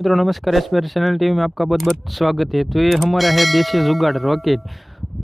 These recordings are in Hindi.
मित्रों, नमस्कार, एस पी चैनल टीवी में आपका बहुत बहुत स्वागत है। तो ये हमारा है देसी जुगाड़ रॉकेट।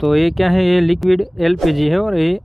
तो ये क्या है? ये लिक्विड एलपीजी है और ये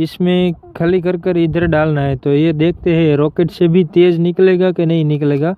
इसमें खाली कर कर इधर डालना है। तो ये देखते हैं रॉकेट से भी तेज़ निकलेगा कि नहीं निकलेगा?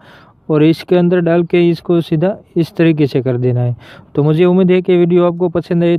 और इसके अंदर डाल के इसको सीधा इस तरीके से कर देना है। तो मुझे उम्मीद है कि वीडियो आपको पसंद आए।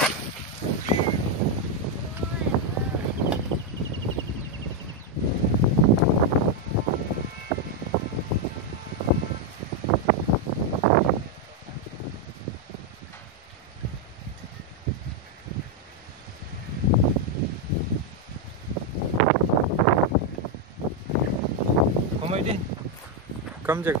कम जगह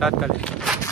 तात्कालिक।